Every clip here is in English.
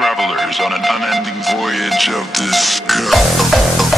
travelers on an unending voyage of discovery.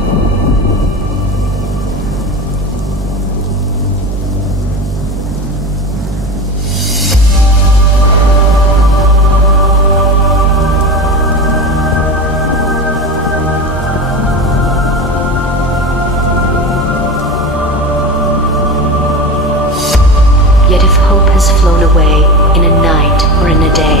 Day,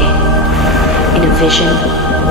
in a vision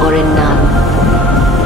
or in none,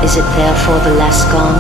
is it therefore the less gone?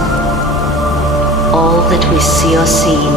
All that we see or seem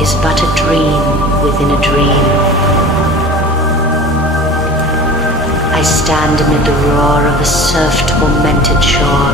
is but a dream within a dream. I stand amid the roar of a surf-tormented shore,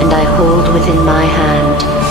and I hold within my hand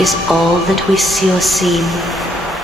is all that we see or seem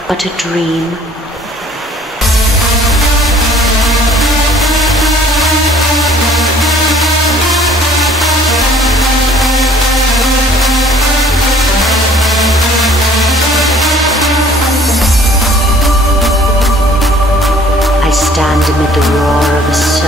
but a dream?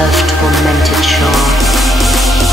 Surf-tormented shore,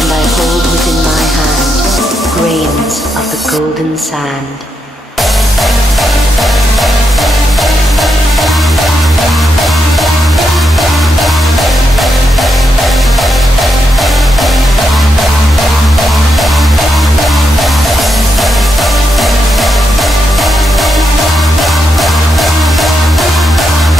and I hold within my hand grains of the golden sand.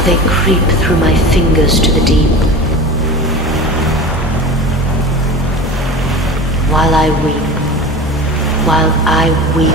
How they creep through my fingers to the deep. While I weep, while I weep.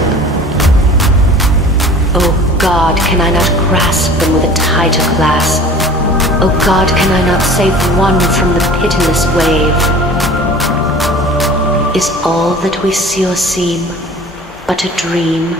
Oh God, can I not grasp them with a tighter clasp? Oh God, can I not save one from the pitiless wave? Is all that we see or seem but a dream?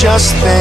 Just thinking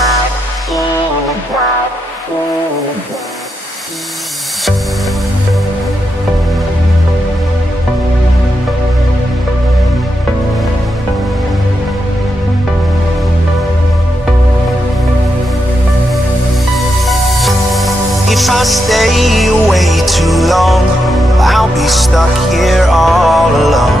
be stuck here all alone.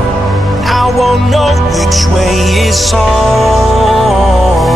I won't know which way is home.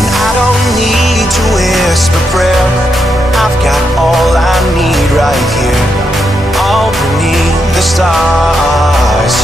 And I don't need to whisper prayer. I've got all I need right here, all beneath the stars,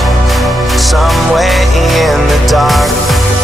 somewhere in the dark.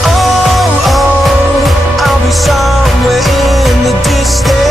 Oh, oh, I'll be somewhere in the distance.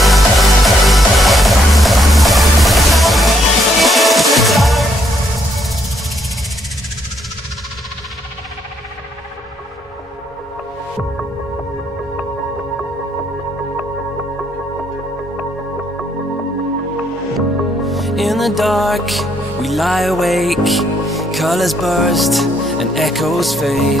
Colors burst and echoes fade.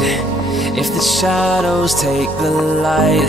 If the shadows take the light,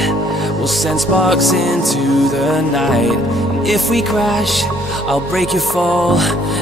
we'll send sparks into the night. If we crash, I'll break your fall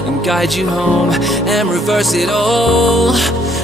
and guide you home and reverse it all.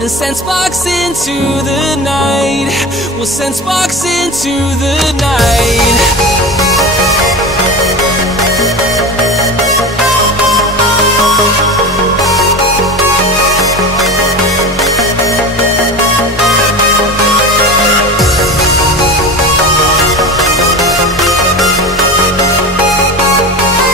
And send sparks into the night. We'll send sparks into the night.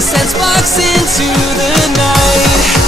And send sparks into the night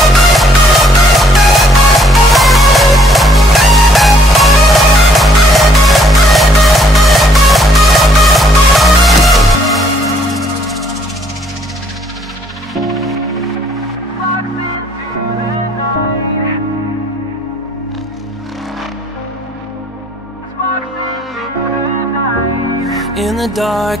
dark,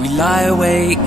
we lie awake.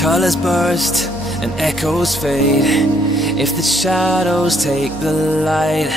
Colors burst and echoes fade. If the shadows take the light,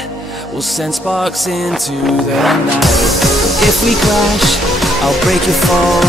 we'll send sparks into the night. If we crash, I'll break your fall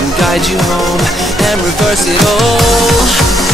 and guide you home and reverse it all.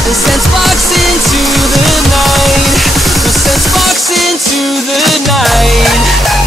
And send sparks into the night. We'll send sparks into the night.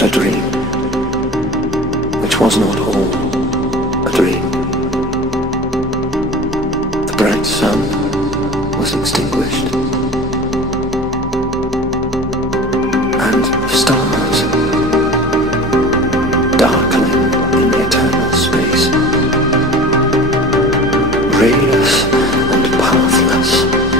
Had a dream, which was not all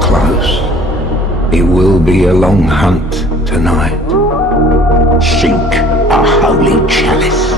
Close. It will be a long hunt tonight. Seek a holy chalice,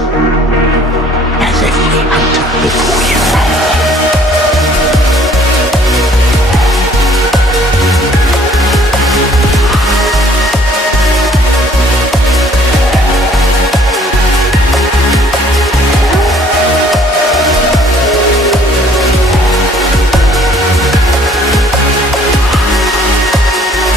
as every hunter before you.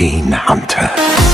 Farewell, my keen hunter.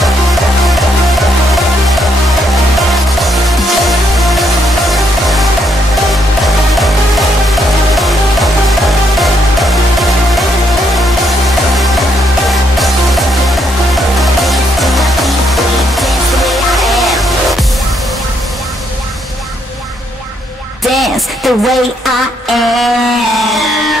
Dance the way I am.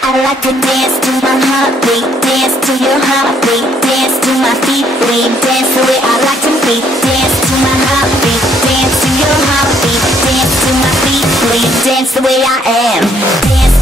I like to dance to my heartbeat, dance to your heartbeat, dance to my feet bleed, dance the way I like to be, dance to my heartbeat, dance to your heartbeat, dance to my feet bleed, dance the way I am. Dance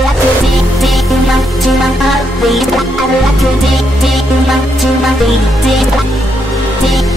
like to to my, to my heartbeat. I like to to my, to my beat. Dance,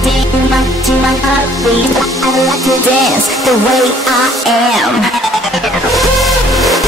dance my, to my heartbeat. I like to dance the way I am.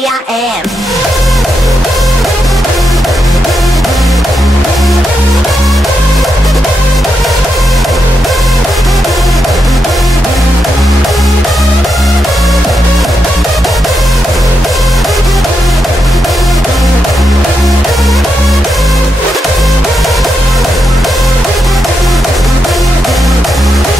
way I am.